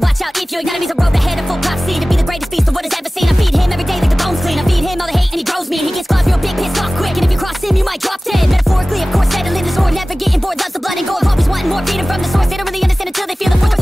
out if your enemy's a road ahead of full prophecy To be the greatest beast the world has ever seen. I feed him every day like the bones clean. I feed him all the hate and he grows me. And he gets claws real big, pissed off quick. And if you cross him you might drop dead. Metaphorically of course settling the sword Never getting bored, loves the blood and gore Always wanting more freedom from the source. They don't really understand until they feel the force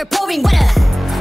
thunder, pouring weather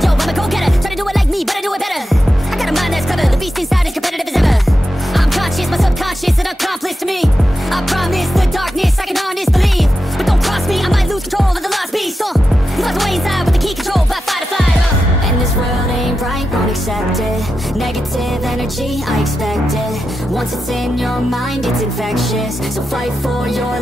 Yo, I'm a go-getter, try to do it like me, but I do it better. I got a mind that's clever, the beast inside is competitive as ever. I'm conscious, my subconscious, an accomplice to me. I promise the darkness, I can honest believe. But don't cross me, I might lose control of the lost beast. Uh, locked away inside with the key control by fight or flight uh. And this world ain't right, won't accept it. Negative energy, I expect it. Once it's in your mind, it's infectious. So fight for your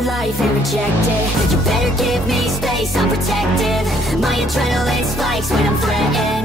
life and reject it. You better give me space, I'm protective My adrenaline spikes when I'm threatened